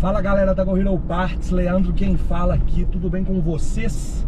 Fala galera da GoHero Parts, Leandro quem fala aqui, tudo bem com vocês?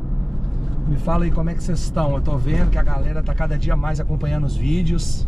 Me fala aí como é que vocês estão, eu tô vendo que a galera tá cada dia mais acompanhando os vídeos,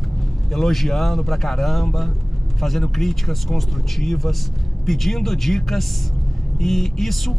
elogiando pra caramba, fazendo críticas construtivas, pedindo dicas e isso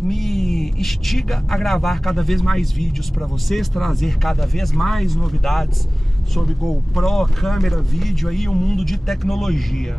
me instiga a gravar cada vez mais vídeos para vocês, trazer cada vez mais novidades sobre GoPro, câmera, vídeo aí, o um mundo de tecnologia.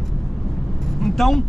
Então,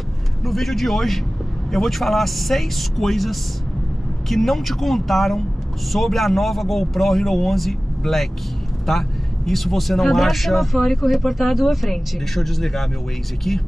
no vídeo de hoje, eu vou te falar seis coisas que não te contaram sobre a nova GoPro Hero 11 Black, tá? Isso você não Radar acha... semafórico reportado à frente. Deixa eu desligar meu Waze aqui.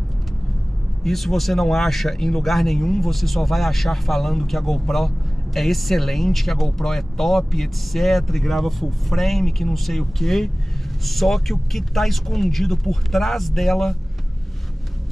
Isso você não acha em lugar nenhum, você só vai achar falando que a GoPro é excelente, que a GoPro é top, etc, e grava full frame, que não sei o que. Só que o que está escondido por trás dela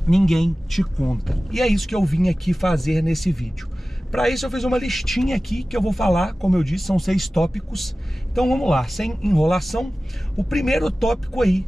ninguém te conta. E é isso que eu vim aqui fazer nesse vídeo. Para isso eu fiz uma listinha aqui que eu vou falar, como eu disse, são seis tópicos. Então vamos lá, sem enrolação. O primeiro tópico aí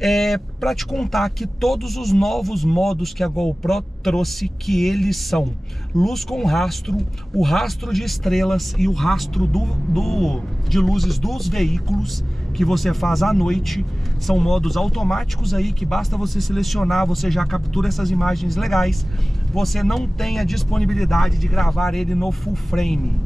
é para te contar que todos os novos modos que a GoPro trouxe, que eles são luz com rastro, o rastro de estrelas e o rastro do, do, de luzes dos veículos que você faz à noite, são modos automáticos aí que basta você selecionar, você já captura essas imagens legais, você não tem a disponibilidade de gravar ele no full frame.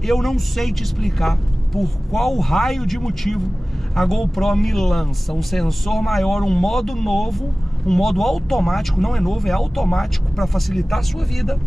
Eu não sei te explicar por qual raio de motivo a GoPro me lança um sensor maior, um modo novo, um modo automático, não é novo, é automático para facilitar a sua vida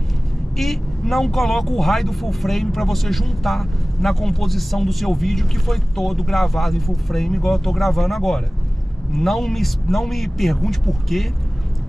e não coloca o raio do full frame para você juntar na composição do seu vídeo que foi todo gravado em full frame igual eu estou gravando agora. Não me, não me pergunte por quê,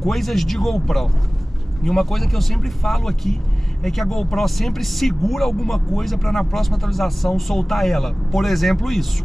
coisas de GoPro. E uma coisa que eu sempre falo aqui é que a GoPro sempre segura alguma coisa para na próxima atualização soltar ela. Por exemplo, isso.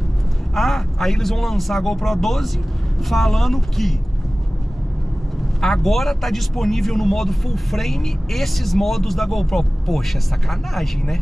Ah, aí eles vão lançar a GoPro 12 falando que agora tá disponível no modo full frame esses modos da GoPro. Poxa, sacanagem, né?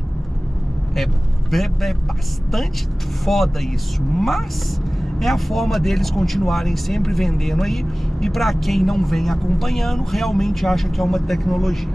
É, é, é bastante foda isso, mas é a forma deles continuarem sempre vendendo aí e para quem não vem acompanhando realmente acha que é uma tecnologia.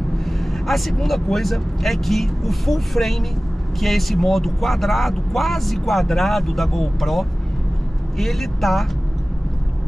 A segunda coisa é que o full frame que é esse modo quadrado, quase quadrado da GoPro, ele tá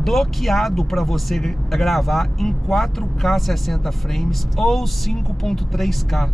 bloqueado para você gravar em 4K 60 frames ou 5.3K.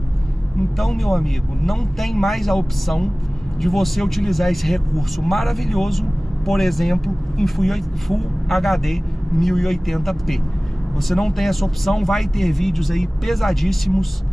Então, meu amigo, não tem mais a opção de você utilizar esse recurso maravilhoso, por exemplo, em Full HD 1080p. Você não tem essa opção, vai ter vídeos aí pesadíssimos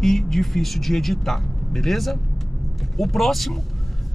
e difícil de editar, beleza? O próximo,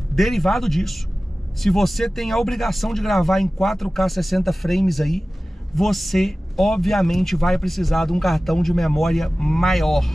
derivado disso, se você tem a obrigação de gravar em 4K 60 frames aí, você obviamente vai precisar de um cartão de memória maior,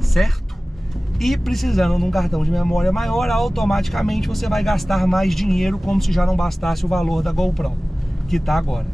certo? E precisando de um cartão de memória maior, automaticamente você vai gastar mais dinheiro, como se já não bastasse o valor da GoPro, que está agora.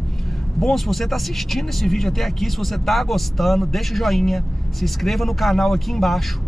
Bom, se você está assistindo esse vídeo até aqui, se você está gostando, deixa o joinha, se inscreva no canal aqui embaixo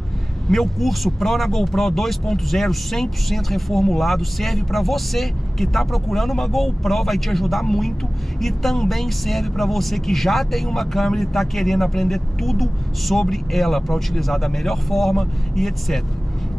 meu curso Pro na GoPro 2.0 100% reformulado serve para você que está procurando uma GoPro, vai te ajudar muito e também serve para você que já tem uma câmera e está querendo aprender tudo sobre ela para utilizar da melhor forma e etc.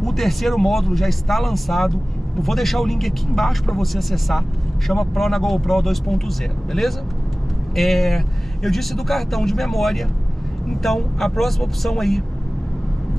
O terceiro módulo já está lançado, eu vou deixar o link aqui embaixo para você acessar, chama Pro na GoPro 2.0, beleza? É, eu disse do cartão de memória, então a próxima opção aí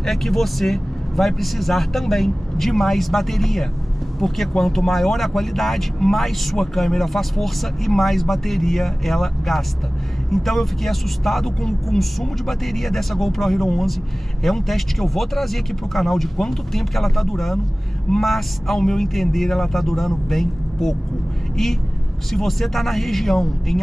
é que você vai precisar também de mais bateria. Porque quanto maior a qualidade, mais sua câmera faz força e mais bateria ela gasta. Então eu fiquei assustado com o consumo de bateria dessa GoPro Hero 11. É um teste que eu vou trazer aqui para o canal de quanto tempo que ela está durando, mas ao meu entender ela está durando bem pouco. E se você está na região, em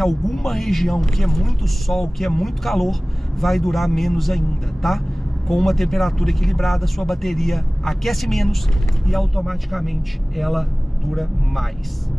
alguma região que é muito sol, que é muito calor, vai durar menos ainda, tá? Com uma temperatura equilibrada, sua bateria aquece menos e automaticamente ela dura mais.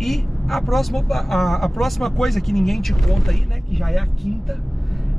E a próxima, a, a, próxima coisa que ninguém te conta aí, né, que já é a quinta,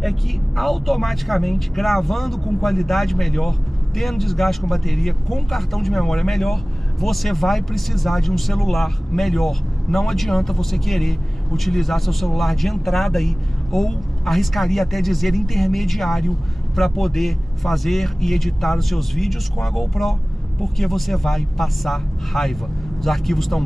é que automaticamente, gravando com qualidade melhor, tendo desgaste com bateria, com cartão de memória melhor, você vai precisar de um celular melhor. Não adianta você querer utilizar seu celular de entrada aí, ou arriscaria até dizer intermediário para poder fazer e editar os seus vídeos com a GoPro, porque você vai passar raiva. Os arquivos estão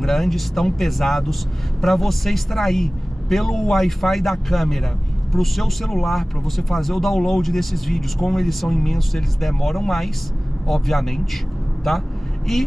grandes, tão pesados, para você extrair pelo Wi-Fi da câmera para o seu celular, para você fazer o download desses vídeos, como eles são imensos, eles demoram mais, obviamente, tá? E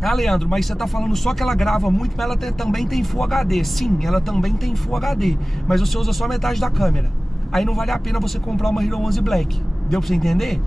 ah, Leandro, mas você está falando só que ela grava muito, mas ela também tem Full HD. Sim, ela também tem Full HD, mas você usa só metade da câmera. Aí não vale a pena você comprar uma Hero 11 Black. Deu para você entender?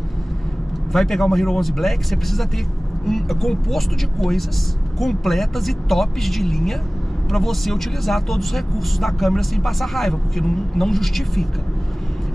Vai pegar uma Hero 11 Black, você precisa ter um composto de coisas completas e tops de linha para você utilizar todos os recursos da câmera sem passar raiva, porque não, não justifica.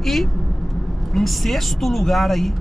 E em sexto lugar aí,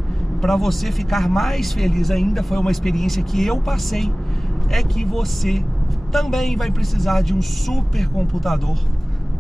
para você ficar mais feliz ainda, foi uma experiência que eu passei, é que você também vai precisar de um super computador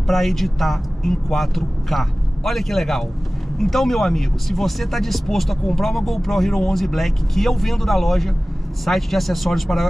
para editar em 4K. Olha que legal! Então, meu amigo, se você está disposto a comprar uma GoPro Hero 11 Black que eu vendo na loja, site de acessórios para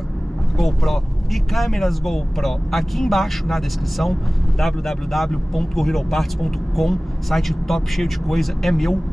GoPro e câmeras GoPro aqui embaixo na descrição www.goheroparts.com site top cheio de coisa, é meu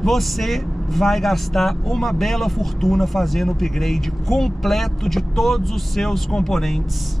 você vai gastar uma bela fortuna fazendo upgrade completo de todos os seus componentes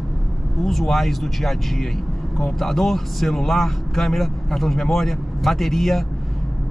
usuais do dia a dia aí. Computador, celular, câmera, cartão de memória, bateria.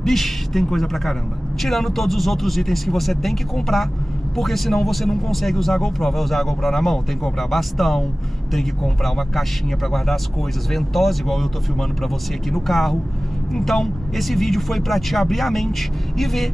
Bicho, tem coisa pra caramba. Tirando todos os outros itens que você tem que comprar, porque senão você não consegue usar a GoPro. Vai usar a GoPro na mão? Tem que comprar bastão, tem que comprar uma caixinha para guardar as coisas, ventosa, igual eu tô filmando para você aqui no carro. Então, esse vídeo foi para te abrir a mente e ver,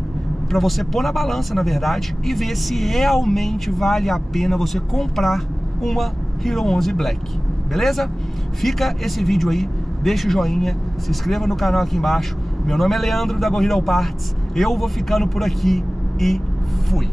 para você pôr na balança, na verdade, e ver se realmente vale a pena você comprar uma Hero 11 Black. Beleza? Fica esse vídeo aí, deixa o joinha, se inscreva no canal aqui embaixo. Meu nome é Leandro da Gorilla Parts. Eu vou ficando por aqui e fui.